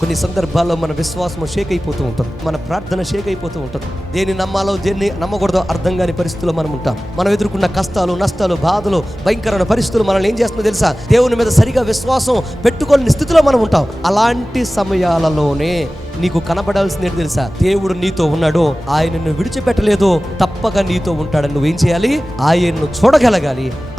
కొన్ని సందర్భాల్లో మన విశ్వాసం షేక్ అయిపోతూ ఉంటుంది. మన ప్రార్థన షేక్ అయిపోతూ ఉంటుంది. దేన్ని నమ్మాలో దేన్ని నమ్మకూడదో అర్థం కాని పరిస్థితుల్లో మనం ఉంటాం. మనం ఎదుర్కొన్న కష్టాలు నష్టాలు బాధలు భయంకరమైన పరిస్థితులు మనల్ని ఏం చేస్తుందో తెలుసా? దేవుని మీద సరిగా విశ్వాసం పెట్టుకోని స్థితిలో మనం ఉంటాం. అలాంటి సమయాలలోనే నీకు కనబడాల్సింది ఏంటి తెలుసా? దేవుడు నీతో ఉన్నాడో ఆయనను విడిచిపెట్టలేదో తప్పక నీతో ఉంటాడని నువ్వేం చేయాలి? ఆయన్ను చూడగలగాలి.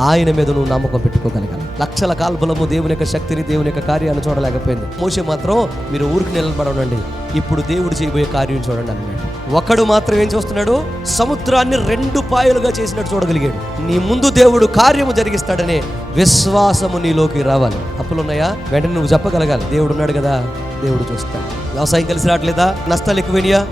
ఆయన మీద నువ్వు నమ్మకం పెట్టుకోగలగాలి. లక్షల కాల్బలము దేవుని యొక్క శక్తిని దేవుని యొక్క కార్యాన్ని చూడలేకపోయింది. మోసే మాత్రం మీరు ఊరికి నిలబడండి ఇప్పుడు దేవుడు చేయబోయే కార్యం చూడండి అన్నాడు. ఒకడు మాత్రం ఏం చూస్తున్నాడు? సముద్రాన్ని రెండు పాయలుగా చేసినట్టు చూడగలిగాడు. నీ ముందు దేవుడు కార్యము జరిగిస్తాడనే విశ్వాసము నీలోకి రావాలి. అప్పులు ఉన్నాయా వెంటనే నువ్వు చెప్పగలగాలి. దేవుడు ఉన్నాడు కదా. దేవుడు చూస్తాడు. వ్యవసాయం కలిసి రావట్లేదా? నష్టాలు ఎక్కువైనాయా?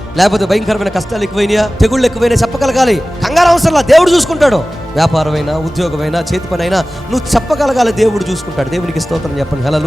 లేకపోతే భయంకరమైన కష్టాలు ఎక్కువైనాయా? తెగుళ్ళు ఎక్కువైనా చెప్పగలగాలి. కంగారు అవసరంలా దేవుడు చూసుకుంటాడు. వ్యాపారమైనా ఉద్యోగమైనా చేతి పనైనా నువ్వు చెప్పగలగాలి దేవుడు చూసుకుంటాడు. దేవునికి స్తోత్రం చెప్పండి. హలో